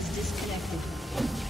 Has disconnected.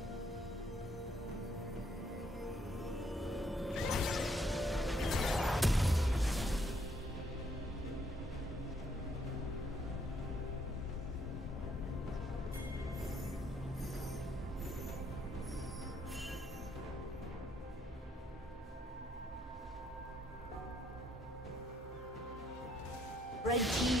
Red team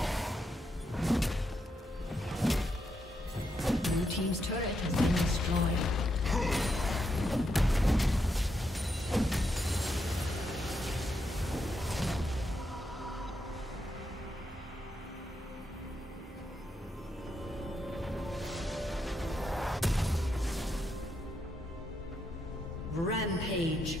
Rampage.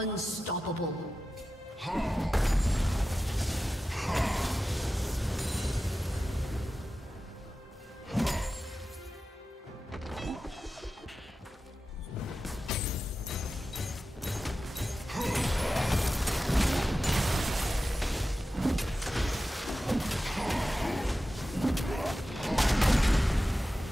Unstoppable.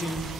Team's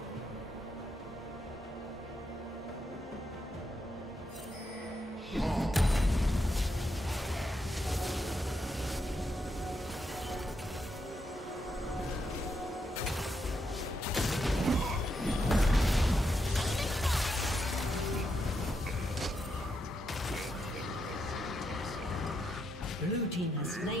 Team has slain